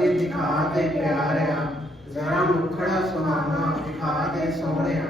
ਦੇ ਦਿਖਾ ਦੇ ਪਿਆਰਿਆ ਜ਼ਰਾ ਮੁਖੜਾ ਸੁਹਾਵਾ ਦਿਖਾ ਦੇ ਸੋਹਣਿਆ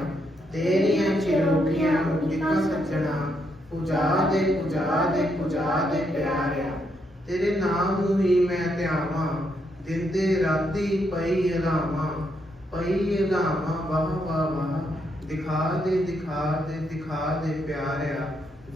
ਤੇਰੀਆਂ ਚਿਰੋਟੀਆਂ ਮੁਕਤਾ ਸੱਜਣਾ ਪੁਜਾ ਦੇ ਪੁਜਾ ਦੇ ਪੁਜਾ ਦੇ ਪਿਆਰਿਆ ਤੇਰੇ ਨਾਮ ਨੂੰ ਹੀ ਮੈਂ ਧਿਆਵਾਂ ਦਿਨ ਦੇ ਰਾਤੀ ਪਈ ਅਲਾਵਾਂ ਪਈ ਅਲਾਵਾਂ ਵਾਹ ਵਾਹ ਵਾਹ ਦਿਖਾ ਦੇ ਦਿਖਾ ਦੇ ਦਿਖਾ ਦੇ ਪਿਆਰਿਆ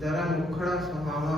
ਜ਼ਰਾ ਮੁਖੜਾ ਸੁਹਾਵਾ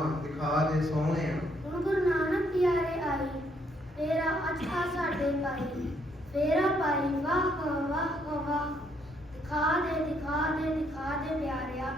ਪਾਈ ਫੇਰਾ ਪਾਈ ਵਾਹ ਵਾਹ ਵਾਹ ਦਿਖਾ ਦੇ ਦਿਖਾ ਦੇ ਦਿਖਾ ਦੇ ਪਿਆਰਿਆ।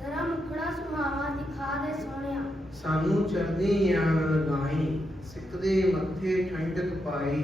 ਜ਼ਰਾ ਮੁਖੜਾ ਸੁਹਾਵਾ ਦਿਖਾ ਦੇ ਸੋਹਣਿਆ। ਸਾਨੂੰ ਚਰਨੀ ਯਾਨ ਲਗਾਈ ਸਿੱਖ ਦੇ ਮੱਥੇ ਠੰਡਕ ਪਾਈ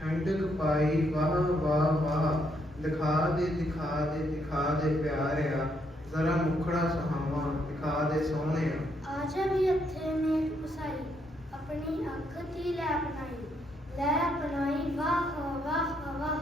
ਠੰਡਕ ਪਾਈ ਵਾਹ ਵਾਹ ਵਾਹ। ਦਿਖਾ ਦੇ ਦਿਖਾ ਦੇ ਦਿਖਾ ਦੇ ਪਿਆਰਿਆ। ਜ਼ਰਾ ਮੁਖੜਾ ਸੁਹਾਵਾ ਦਿਖਾ ਦੇ ਸੋਹਣਿਆ। ਆਜਾ ਵੀ ਹੱਥੇ ਮੇਟ ਪੁਸਾਈ ਆਪਣੀ ਅੱਖ ਦੀ ਲੈ ਅਪਣਾਈ ਲੈ ਅਪਣਾਈ ਵਾਹ ਵਾਹ ਵਾਹ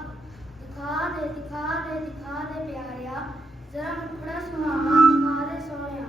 ਦਿਖਾ ਦੇ ਦਿਖਾ ਦੇ ਦਿਖਾ ਦੇ ਪਿਆਰਿਆ ਜ਼ਰਾ ਮੁਖੜਾ ਸੁਹਾਵਾ ਦਿਖਾ ਦੇ ਸੋਹਣਿਆ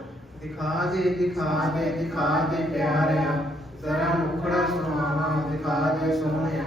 ਦਿਖਾ ਦੇ ਦਿਖਾ ਦੇ ਦਿਖਾ ਦੇ ਪਿਆਰਿਆ। ਜ਼ਰਾ ਮੁਖੜਾ ਸੁਹਾਵਾ ਦਿਖਾ ਦੇ ਸੋਹਣਿਆ।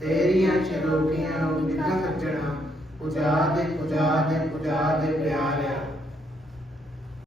ਤੇਰੀਆਂ ਚਲੋਕੀਆਂ ਨੂੰ ਦਿਖਾ ਸੱਜਣਾ। ਪੁਜਾ ਦੇ ਪੁਜਾ ਦੇ ਪੁਜਾ ਦੇ ਪਿਆਰਿਆ।